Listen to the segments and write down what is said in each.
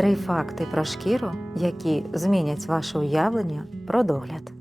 Три факти про шкіру, які змінять ваше уявлення про догляд.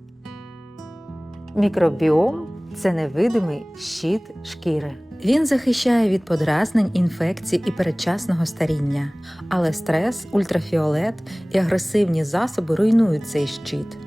Мікробіом це невидимий щит шкіри. Він захищає від подразнень, інфекцій і передчасного старіння, але стрес, ультрафіолет і агресивні засоби руйнують цей щит.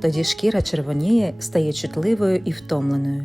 Тоді шкіра червоніє, стає чутливою і втомленою.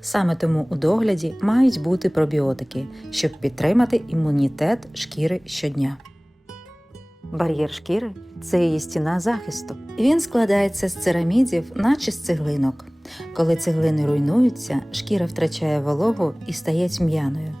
Саме тому у догляді мають бути пробіотики, щоб підтримати імунітет шкіри щодня. Бар'єр шкіри це її стіна захисту. Він складається з церамідів, наче з цеглинок. Коли цеглини руйнуються, шкіра втрачає вологу і стає тьмяною.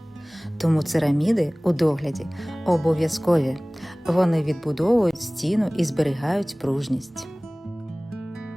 Тому цераміди у догляді обов'язкові. Вони відбудовують стіну і зберігають пружність.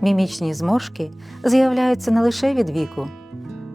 Мімічні зморшки з'являються не лише від віку,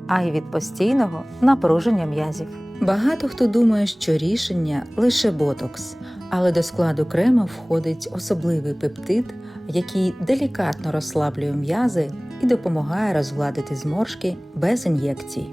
а й від постійного напруження м'язів. Багато хто думає, що рішення лише ботокс, але до складу крему входить особливий пептид, який делікатно розслаблює м'язи і допомагає розгладити зморшки без ін'єкцій.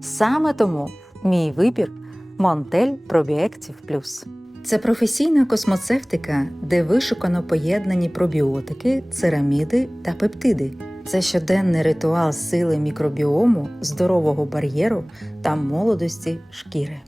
Саме тому мій вибір Монтель Пробіектів Плюс. Це професійна космоцевтика, де вишукано поєднані пробіотики, цераміди та пептиди. Це щоденний ритуал сили мікробіому, здорового бар'єру та молодості шкіри.